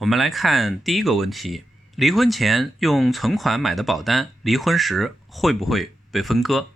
我们来看第一个问题：离婚前用存款买的保单，离婚时会不会被分割？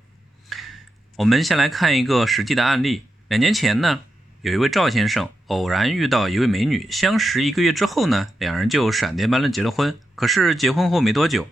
我们先来看一个实际的案例。两年前呢，有一位赵先生偶然遇到一位美女，相识一个月之后呢，两人就闪电般的结了婚。可是结婚后没多久，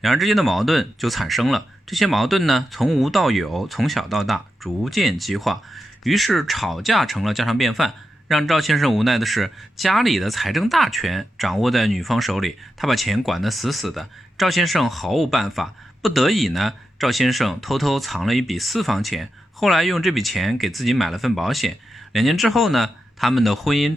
两人之间的矛盾就产生了。这些矛盾呢，从无到有，从小到大，逐渐激化，于是吵架成了家常便饭。让赵先生无奈的是，家里的财政大权掌握在女方手里，他把钱管得死死的。赵先生毫无办法，不得已呢，赵先生偷偷藏了一笔私房钱，后来用这笔钱给自己买了份保险。两年之后呢，他们的婚姻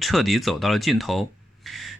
彻底走到了尽头。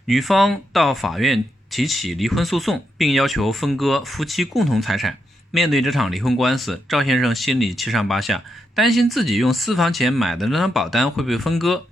女方到法院提起离婚诉讼，并要求分割夫妻共同财产。面对这场离婚官司，赵先生心里七上八下，担心自己用私房钱买的那张保单会被分割。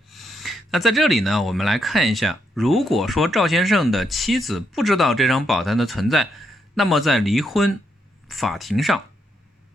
那在这里呢，我们来看一下，如果说赵先生的妻子不知道这张保单的存在，那么在离婚法庭上，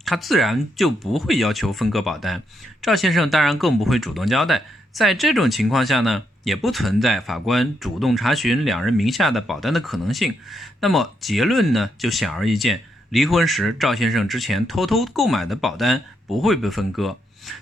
他自然就不会要求分割保单。赵先生当然更不会主动交代。在这种情况下呢，也不存在法官主动查询两人名下的保单的可能性。那么结论呢，就显而易见，离婚时赵先生之前偷偷购买的保单不会被分割。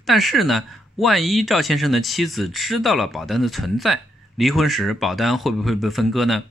但是呢？万一赵先生的妻子知道了保单的存在，离婚时保单会不会被分割呢？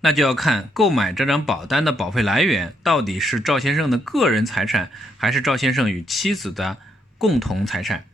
那就要看购买这张保单的保费来源到底是赵先生的个人财产，还是赵先生与妻子的共同财产。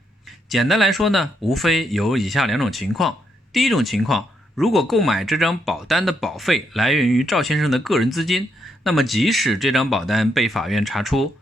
简单来说呢，无非有以下两种情况：第一种情况，如果购买这张保单的保费来源于赵先生的个人资金，那么即使这张保单被法院查出，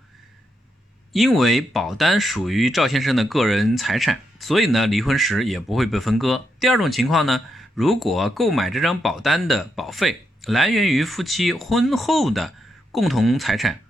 因为保单属于赵先生的个人财产。所以呢，离婚时也不会被分割。第二种情况呢，如果购买这张保单的保费来源于夫妻婚后的共同财产，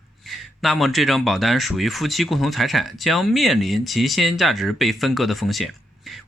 那么这张保单属于夫妻共同财产，将面临其现金价值被分割的风险。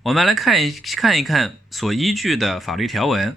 我们来看一看一看所依据的法律条文：《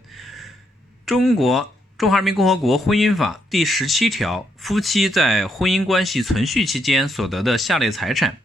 中国中华人民共和国婚姻法》第十七条，夫妻在婚姻关系存续期间所得的下列财产。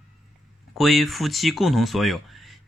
归夫妻共同所有：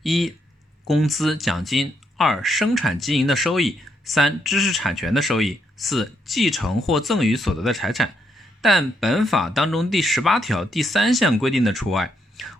一、工资奖金；二、生产经营的收益；三、知识产权的收益；四、继承或赠与所得的财产。但本法当中第十八条第三项规定的除外。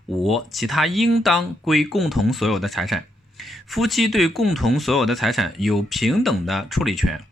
五、其他应当归共同所有的财产。夫妻对共同所有的财产有平等的处理权。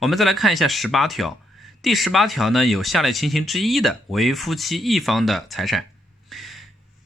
我们再来看一下十八条。第十八条呢，有下列情形之一的为夫妻一方的财产。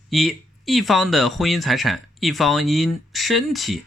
一一方的婚姻财产，一方因身体；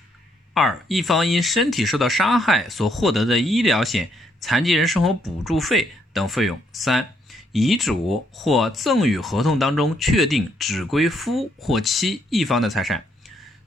二一方因身体受到伤害所获得的医疗险、残疾人生活补助费等费用；三遗嘱或赠与合同当中确定只归夫或妻一方的财产；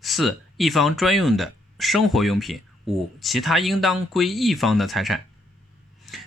四一方专用的生活用品；五其他应当归一方的财产。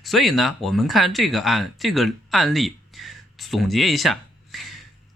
所以呢，我们看这个案这个案例，总结一下。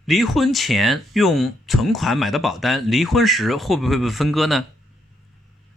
离婚前用存款买的保单，离婚时会不会被分割呢？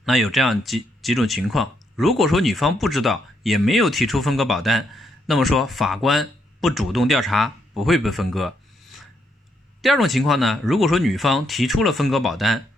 那有这样几几种情况：如果说女方不知道，也没有提出分割保单，那么说法官不主动调查，不会被分割。第二种情况呢，如果说女方提出了分割保单，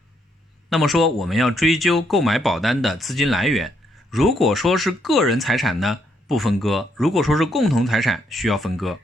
那么说我们要追究购买保单的资金来源。如果说是个人财产呢，不分割；如果说是共同财产，需要分割。